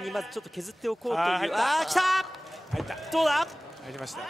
にまずちょっと削っておこうという。ああー来た。入った。どうだ？入りました。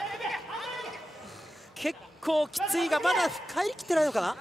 結構きついがまだ帰りきってないのかな？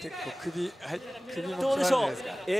結構首はい首もどうでしょう？決まるんじゃないですか。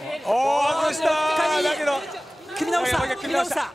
えおお外した？ーだけど。え組み直した。組み直した。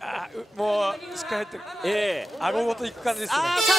あもうしっかり入ってる。ええ。顎ごといく感じですね。あーカッ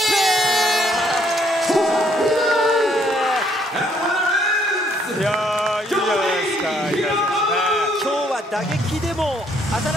プいやーいいじゃないですか打撃でも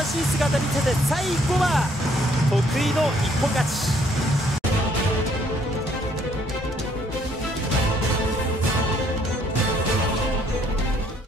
新しい姿見せて最後は得意の一本勝ち。